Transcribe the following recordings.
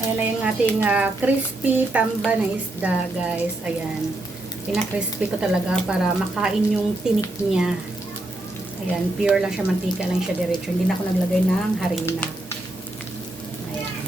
Ayan na yung ating ah, crispy tamba na isda, guys. Ayan. Pina-crispy ko talaga para makain yung tinik niya. Ayan, pure lang siya, mantika lang siya diretso. Hindi na ako naglagay ng harina. Ayan.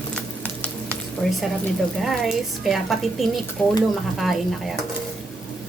Super sarap nito, guys. Kaya pati tinik, ulo, makakain na. Kaya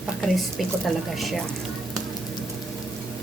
pa-crispy ko talaga siya.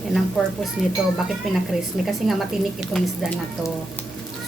Yan ang purpose nito. Bakit pina-crispy? Kasi nga matinik itong isda na to.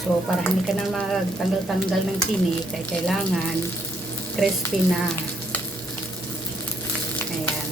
So, para hindi ka na magtanggal-tanggal ng tinik, ay kailangan crispy na. Ayan.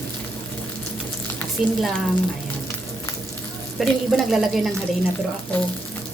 Asin lang. Ayan. Pero yung iba naglalagay ng harina, pero ako,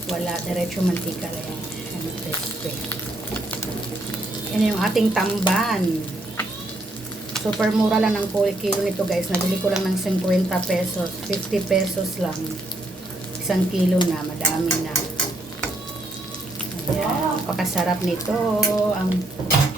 wala. Diretso mantika lang. Ayan, crispy. Yan yung ating tamban. Super mura lang ng kilo nito guys. Nabili ko lang ng 50 pesos. 50 pesos lang. Isang kilo na. Madami na. Pakasarap nito. Ang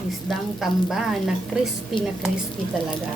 isdang tamban na crispy na crispy talaga.